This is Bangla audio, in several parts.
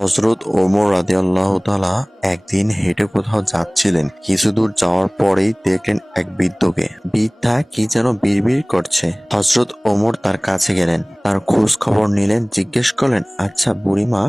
হজরত ওমর রাদিয়াল্লাহু তাআলা একদিন হেঁটে কোথাও যাচ্ছিলেন। কিছু দূর যাওয়ার পরেই দেখলেন এক বৃদ্ধকে। বৃদ্ধা কি যেন বিড়বিড় করছে। হজরত ওমর তার কাছে গেলেন। তার খোঁজ খবর নিলেন, জিজ্ঞেস করলেন আচ্ছা বুড়িমা,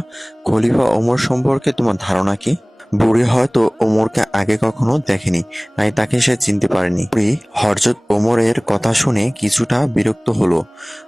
খলিফা ওমর সম্পর্কে তোমার ধারণা কি? বুড়ি হয়তো ওমরকে আগে কখনো দেখেনি, তাই তাকে সে চিনতে পারেনি। বুড়ি হরজত ওমরের কথা শুনে কিছুটা বিরক্ত হলো।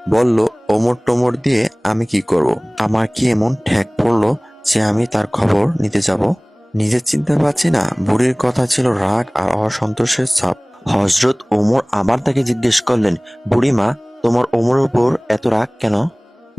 বলল ওমর টোমর দিয়ে আমি কি করব? আমার কি এমন ঠেক পড়ল? যে আমি তার খবর নিতে যাব। নিজে চিনতে পারছি না। বুড়ির কথা ছিল রাগ আর অসন্তোষের ছাপ। হজরত ওমর আবার তাকে জিজ্ঞেস করলেন, বুড়িমা, তোমার ওমরের উপর এত রাগ কেন?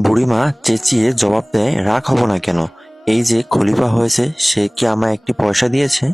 বুড়িমা চেঁচিয়ে জবাব দেয়, রাগ হব না কেন? এই যে খলিফা হয়েছে, সে কি আমায় একটি পয়সা দিয়েছে?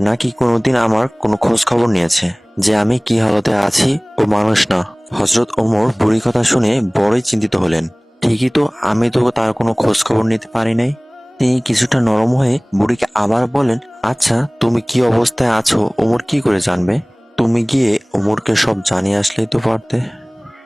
নাকি কোনোদিন আমার কোনো খোঁজ খবর নিয়েছে? যে আমি কি হালতে আছি ও মানুষ না। হজরত ওমর বুড়ি কথা শুনে বড়ই চিন্তিত হলেন। ঠিকই তো, আমি তো তার কোনো খোঁজ খবর নিতে পারি নাই। তিনি কিছুটা নরম হয়ে বুড়িকে আবার বলেন আচ্ছা তুমি কি অবস্থায় আছো? ওমর কি করে জানবে? তুমি গিয়ে ওমরকে সব জানিয়ে আসলেই তো পারতে।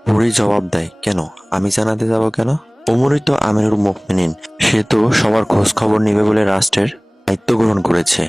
বুড়ি জবাব দেয়, কেন? আমি জানাতে যাব কেন? ওমরই তো আমিনুর মুকমিনিন সে তো সবার খোঁজ খবর নেবে বলে রাষ্ট্রের দায়িত্ব গ্রহণ করেছে।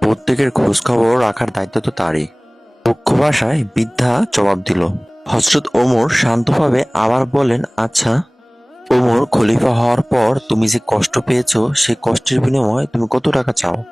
প্রত্যেকের খোঁজ খবর রাখার দায়িত্ব তো তারই। পক্ষ ভাষায় বৃদ্ধা জবাব দিল হজরত ওমর শান্তভাবে আবার বলেন আচ্ছা ওমর খলিফা হওয়ার পর তুমি যে কষ্ট পেয়েছ, সেই কষ্টের বিনিময়ে তুমি কত টাকা চাও?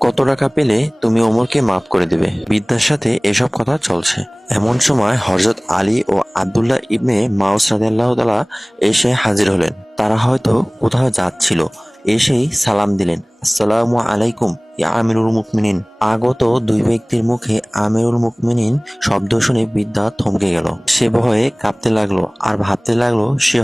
কত টাকা পেলে তুমি ওমরকে মাফ করে দেবে? বিদ্যার সাথে এসব কথা চলছে। এমন সময় হজরত আলী ও আবদুল্লাহ ইবনে মাউস তাআলা এসে হাজির হলেন। তারা হয়তো কোথাও যাচ্ছিল, এসেই সালাম দিলেন। আসসালামু আলাইকুম ইয়া আমিরুল মুকমিনিন। আগত দুই ব্যক্তির মুখে আমিরুল মুকমিনিন শব্দ শুনে বিদ্যা থমকে গেল। সে ভয়ে কাঁপতে লাগল আর ভাবতে লাগল সে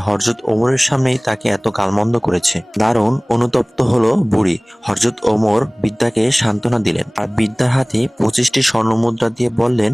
হরজত ওমরের সামনেই তাকে এত গালমন্দ করেছে। দারুণ অনুতপ্ত হলো বুড়ি। হরজত ওমর বিদ্যাকে সান্ত্বনা দিলেন আর বিদ্যার হাতে পঁচিশটি স্বর্ণমুদ্রা দিয়ে বললেন,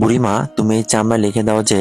বুড়িমা, তুমি এই চামড়া লিখে দাও যে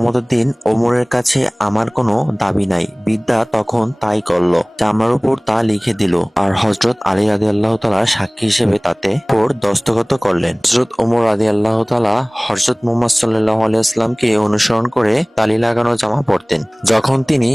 আমাদের দিন ওমরের কাছে আমার কোনো দাবি নাই। বিদ্যা তখন তাই করল চামড়ার উপর তা লিখে দিল। আর হজরত আলী রাজি আল্লাহ তালা সাক্ষী হিসেবে তাতে ওর দস্তখত করলেন। হজরত ওমর রাজি আল্লাহ তালা হজরত মোহাম্মদ সাল্লাহ আলিয়াস্লামকে অনুসরণ করে তালি লাগানো জামা পরতেন। যখন তিনি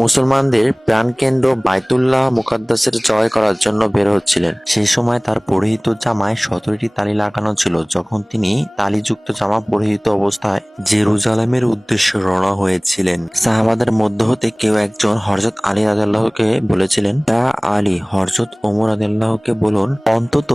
মুসলমানদের প্রাণকেন্দ্র বাইতুল্লাহ মুকাদ্দাসের জয় করার জন্য বের হচ্ছিলেন। সেই সময় তার পরিহিত জামায় সতেরোটি তালি লাগানো ছিল, যখন তিনি তালিযুক্ত জামা পরিহিত অবস্থায় জেরুজালেমের উদ্দেশ্যে রওনা হয়েছিলেন। সাহাবাদের মধ্য হতে কেউ একজন হরজত আলী রাজাল্লাহকে বলেছিলেন তা আলী হরজত ওমর রাজাল্লাহকে বলুন, অন্তত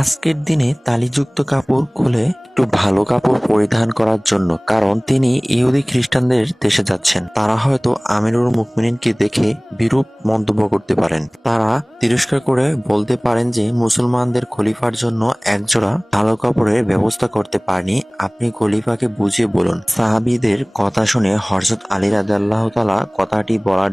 আজকের দিনে তালিযুক্ত কাপড় খুলে একটু ভালো কাপড় পরিধান করার জন্য, কারণ তিনি ইহুদি খ্রিস্টানদের দেশে যাচ্ছেন। তারা হয়তো আমিরুল মুকমিনিনকে দেখে বিরূপ মন্তব্য করতে পারেন। তারা তিরস্কার করে বলতে পারেন যে, মুসলমানদের খলিফার জন্য একজোড়া ভালো কাপড়ের ব্যবস্থা করতে পারেনি। আপনি খলিফাকে বুঝিয়ে বলুন। সাহাবিদের কথা শুনে হরজত আলী রাজি আল্লাহ তালা কথাটি বলার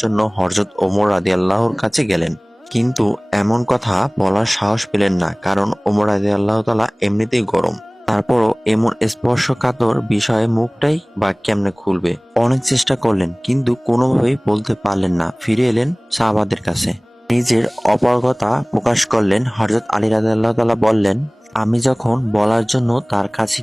জন্য হরজত ওমর রাজি আল্লাহর কাছে গেলেন। কিন্তু এমন কথা বলার সাহস পেলেন না, কারণ ওমর রাজি আল্লাহ তালা এমনিতেই গরম। তারপরও এমন স্পর্শকাতর বিষয়ে মুখটাই বা কেমনে খুলবে? অনেক চেষ্টা করলেন, কিন্তু কোনোভাবেই বলতে পারলেন না। ফিরে এলেন শাহবাদের কাছে। নিজের অপারগতা প্রকাশ করলেন। হজরত আলী রাজাল্লাহ তালা বললেন, আমি যখন বলার জন্য তার কাছে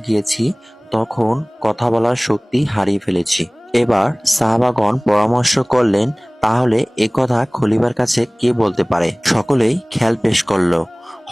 গিয়েছি, তখন কথা বলার শক্তি হারিয়ে ফেলেছি। এবার সাহাবাগণ পরামর্শ করলেন, তাহলে এ কথা খলিফার কাছে কে বলতে পারে? সকলেই খেয়াল পেশ করল।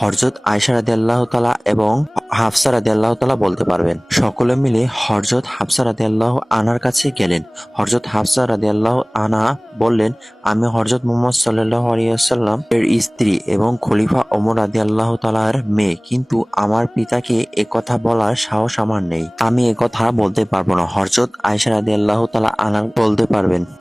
হরজত আয়সা রাদি আল্লাহ তালা এবং হাফসা রাদি আল্লাহ তালা বলতে পারবেন। সকলে মিলে হরজত হাফসা রাদি আল্লাহ আনার কাছে গেলেন। হরজত হাফসা রাদি আল্লাহ আনা বললেন, আমি হরজত মোহাম্মদ সাল্লাহ আলিয়াল্লাম এর স্ত্রী এবং খলিফা ওমর রাদি আল্লাহ তালার মেয়ে। কিন্তু আমার পিতাকে কথা বলার সাহস আমার নেই। আমি কথা বলতে পারব না। হরজত আয়সা রাদি আল্লাহ তালা আনা বলতে পারবেন।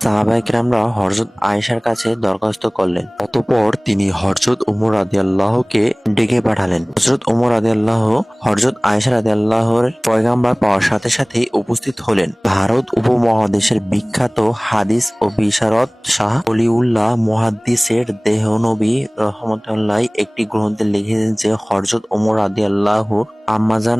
সাহাবাইকরামরা হরজত আয়েশার কাছে দরখাস্ত করলেন। অতপর তিনি হরজত উমর রাদি আল্লাহকে ডেকে পাঠালেন। হজরত উমর রাদি আল্লাহ হরজত আয়েশা রাদি আল্লাহর পয়গাম্বার পাওয়ার সাথে সাথেই উপস্থিত হলেন। ভারত উপমহাদেশের বিখ্যাত হাদিস ও বিশারদ শাহ অলিউল্লাহ মুহাদ্দিসের দেহনবী রহমতুল্লাহ একটি গ্রন্থে লিখেছেন যে হরজত ওমর রাদি আল্লাহ আম্মাজান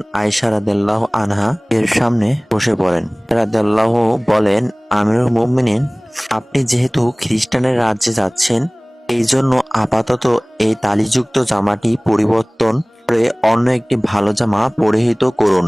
আয়েশা রাদিয়াল্লাহু আনহা এর সামনে বসে পড়েন। রাদিয়াল্লাহু বলেন, আমিরুল মুমিনিন, আপনি যেহেতু খ্রিস্টানের রাজ্যে যাচ্ছেন এই জন্য আপাতত এই তালিযুক্ত জামাটি পরিবর্তন করে অন্য একটি ভালো জামা পরিহিত করুন।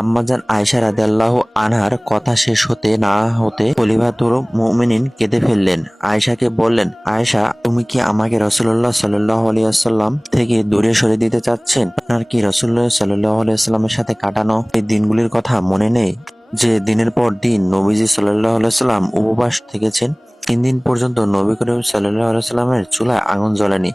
আম্মাজান আয়সা রাদিয়াল্লাহ আনহার কথা শেষ হতে না হতে খলিফাতুল মুমিনিন কেঁদে ফেললেন। আয়সাকে বললেন আয়সা তুমি কি আমাকে রসুল্লাহ সাল্লাহ আলিয়াল্লাম থেকে দূরে সরে দিতে চাচ্ছেন? আপনার কি রসুল্লাহ সাল্লাহ আলিয়াল্লামের সাথে কাটানো এই দিনগুলির কথা মনে নেই? যে দিনের পর দিন নবীজি সাল্লাহ সাল্লাম উপবাস থেকেছেন তিন দিন পর্যন্ত নবী করিম সাল্লাহ সাল্লামের চুলায় আগুন জ্বলেনি।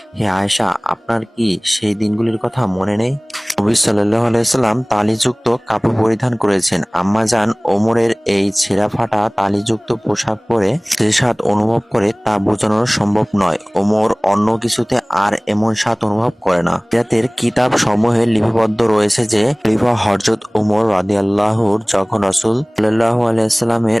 হে আয়সা আপনার কি সেই দিনগুলির কথা মনে নেই? নবী সাল্লাহ আলাইসাল্লাম তালিযুক্ত কাপড় পরিধান করেছেন। আম্মা যান ওমরের এই ছেঁড়া ফাটা তালিযুক্ত পোশাক পরে যে স্বাদ অনুভব করে তা বোঝানো সম্ভব নয়। ওমর অন্য কিছুতে আর এমন স্বাদ অনুভব করে না। জাতের কিতাব সমূহে লিপিবদ্ধ রয়েছে যে, খলিফা হরজত ওমর রাদি আল্লাহর যখন রসুল সাল্লাহ আলাইসাল্লামের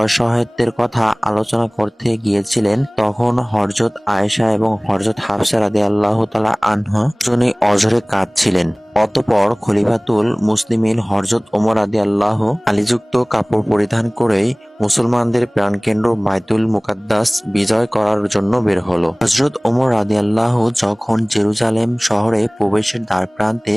অসহায়ত্বের কথা আলোচনা করতে গিয়েছিলেন, তখন হরজত আয়েশা এবং হরজত হাফসা রাদি আল্লাহ তালা আনহা দুজনেই অজরে কাঁদছিলেন। অতপর খলিফাতুল মুসলিমিন হরজত ওমর আদি আল্লাহ আলিযুক্ত কাপড় পরিধান করেই মুসলমানদের প্রাণকেন্দ্র মাইতুল মুকাদ্দাস বিজয় করার জন্য বের হলো। হজরত ওমর আদি আল্লাহ যখন জেরুজালেম শহরে প্রবেশের দ্বার প্রান্তে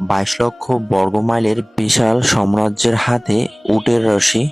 বাইশ লক্ষ বর্গমাইলের বিশাল সাম্রাজ্যের হাতে উটের রশি,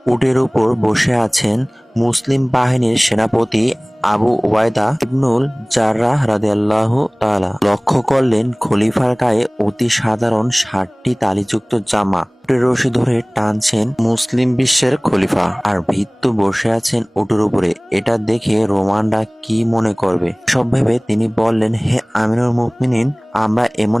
উটের উপর বসে আছেন মুসলিম বাহিনীর সেনাপতি আবু ওবায়দা ইবনুল জার্রাহ রাদিয়াল্লাহ তাআলা লক্ষ্য করলেন খলিফার গায়ে অতি সাধারণ ষাটটি তালিযুক্ত জামা। উটের রশি ধরে টানছেন মুসলিম বিশ্বের খলিফা। আর ভিত্তু বসে আছেন উটের উপরে। এটা দেখে রোমানরা কি মনে করবে? সব ভেবে তিনি বললেন, হে আমিনুল মুকমিনিন আমরা এমন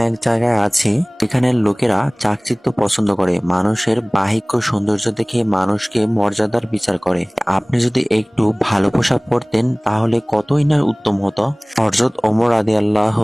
এক জায়গায় আছি এখানের লোকেরা চাকচিত্য পছন্দ করে। মানুষের বাহিক্য সৌন্দর্য দেখে মানুষকে মর্যাদার বিচার করে। আপনি যদি একটু ভালো পোশাক পরতেন, তাহলে কতই না উত্তম হতো। হরজত ওমর আদি আল্লাহ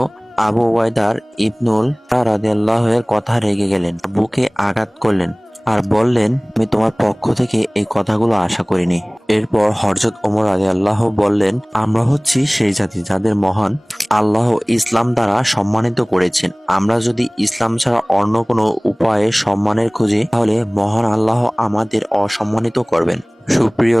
আবু ওয়াইদার ইবনুল রাদি আল্লাহ এর কথা রেগে গেলেন, বুকে আঘাত করলেন আর বললেন, আমি তোমার পক্ষ থেকে এই কথাগুলো আশা করিনি। এরপর হরজত ওমর আলী আল্লাহ বললেন, আমরা হচ্ছি সেই জাতি যাদের মহান আল্লাহ ইসলাম দ্বারা সম্মানিত করেছেন। আমরা যদি ইসলাম ছাড়া অন্য কোনো উপায়ে সম্মানের খুঁজি, তাহলে মহান আল্লাহ আমাদের অসম্মানিত করবেন। সুপ্রিয়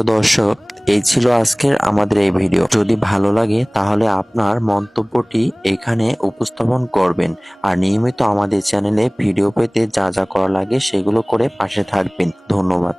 দর্শক, এই ছিল আজকের আমাদের এই ভিডিও। যদি ভালো লাগে, তাহলে আপনার মন্তব্যটি এখানে উপস্থাপন করবেন। আর নিয়মিত আমাদের চ্যানেলে ভিডিও পেতে যা যা করা লাগে, সেগুলো করে পাশে থাকবেন। ধন্যবাদ।